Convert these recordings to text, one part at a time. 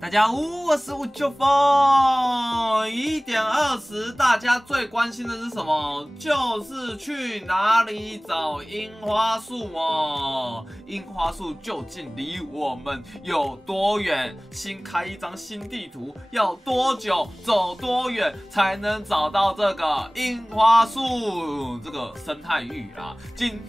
大家好，我是吴秋风。一点二十，大家最关心的是什么？就是去哪里找樱花树哦。樱花树究竟离我们有多远？新开一张新地图，要多久走多远才能找到这个樱花树？这个生态域啦。今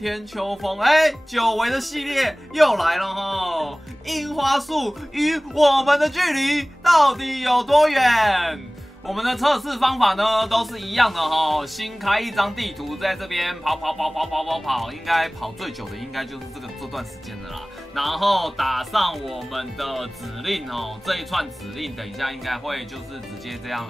天秋风哎，久违的系列又来了哈。樱花树与我们的距离到底有多远？我们的测试方法呢，都是一样的哈。新开一张地图，在这边跑跑跑跑跑跑跑，应该跑最久的应该就是这个这段时间的啦。然后打上我们的指令哦，这一串指令等一下应该会就是直接这样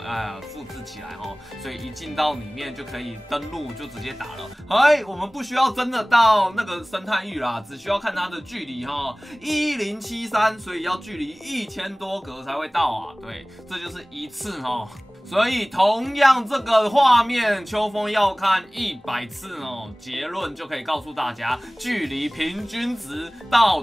呃复制起来哦。所以一进到里面就可以登录，就直接打了。哎，我们不需要真的到那个生态域啦，只需要看它的距离哈，一零七三，所以要距离一千多格才会到啊。对，这就是一次哈。所以同样这个画面，秋风要看一百次哦，结论就可以告诉大家距离平均值到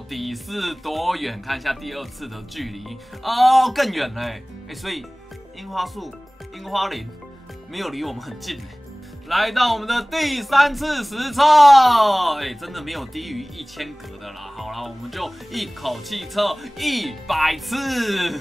底是多远。看一下第二次的距离哦，更远嘞！哎，所以樱花树、樱花林没有离我们很近嘞。来到我们的第三次实测，哎，真的没有低于一千格的啦。好了，我们就一口气测一百次。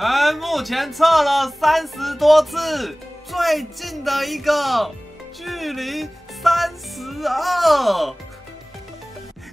哎，目前测了三十多次，最近的一个距离三十二，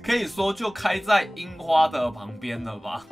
可以说就开在樱花的旁边了吧？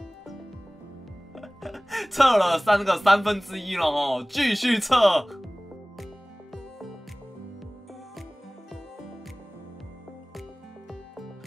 测了三个三分之一了哦，继续测。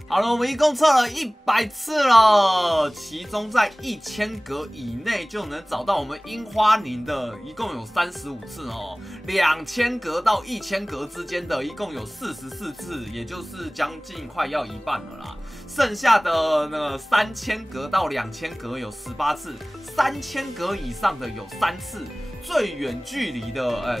好了，我们一共测了一百次了，其中在一千格以内就能找到我们樱花林的，一共有三十五次哦。两千格到一千格之间的，一共有四十四次，也就是将近快要一半了啦。剩下的那三千格到两千格有十八次，三千格以上的有三次。最远距离的，哎，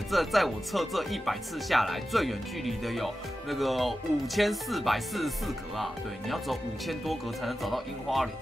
这在我测这一百次下来，最远距离的有那个五千四百四十四格啊。对，你要走五千多格才能找到樱花林，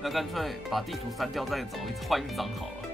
那干脆把地图删掉，再找一换一张好了。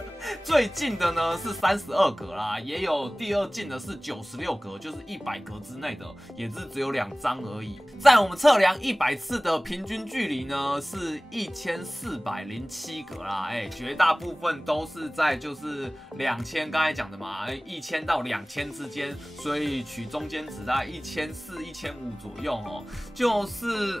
最近的呢是三十二格啦，也有第二近的是九十六格，就是一百格之内的，也是只有两张而已。在我们测量一百次的平均距离呢，是一千四百零七格啦。哎，绝大部分都是在就是两千，刚才讲的嘛，一千到两千之间，所以取中间值在一千四、一千五左右哦。就是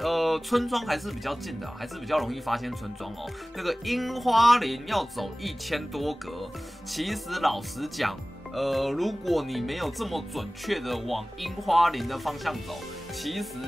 呃，村庄还是比较近的，还是比较容易发现村庄哦。那个樱花林要走一千多。格，其实老实讲，呃，如果你没有这么准确的往樱花林的方向走，其实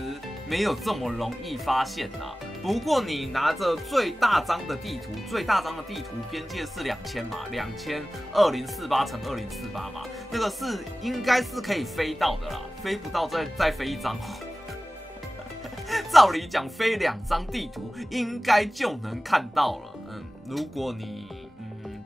没有这么容易发现呐。不过你拿着最大张的地图，最大张的地图边界是两千嘛，两千二零四八乘二零四八嘛，那个是应该是可以飞到的啦，飞不到再再飞一张。照理讲，飞两张地图应该就能看到了。嗯，如果你。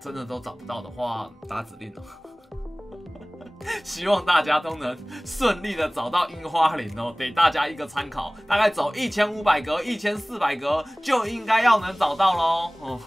真的都找不到的话，打指令哦。希望大家都能顺利的找到樱花林哦，给大家一个参考。大概走一千五百格、一千四百格就应该要能找到喽。哦，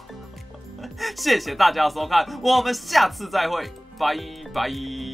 谢谢大家收看，我们下次再会，拜拜。